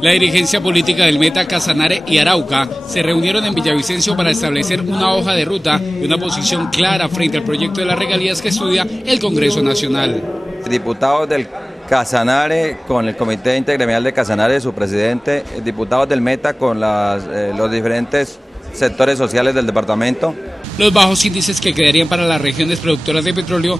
La dirigencia política del Meta, Casanare y Arauca se reunieron en Villavicencio para establecer una hoja de ruta y una posición clara frente al proyecto de las regalías que estudia el Congreso Nacional. Diputados del Casanare con el Comité Intergremial de Casanare, su presidente, diputados del Meta con eh, los diferentes sectores sociales del departamento. Los bajos índices que quedarían para las regiones productoras de petróleo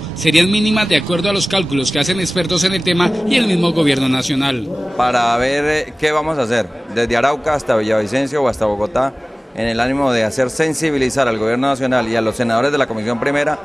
serían mínimas de acuerdo a los cálculos que hacen expertos en el tema y el mismo gobierno nacional. Para ver eh, qué vamos a hacer, desde Arauca hasta Villavicencio o hasta Bogotá, en el ánimo de hacer sensibilizar al gobierno nacional y a los senadores de la Comisión Primera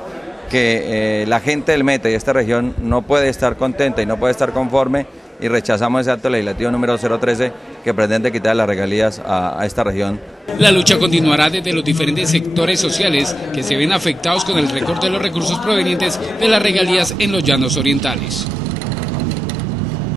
que eh, la gente del Meta y esta región no puede estar contenta y no puede estar conforme y rechazamos ese acto legislativo número 013 que pretende quitar las regalías a, a esta región. La lucha continuará desde los diferentes sectores sociales que se ven afectados con el recorte de los recursos provenientes de las regalías en los llanos orientales.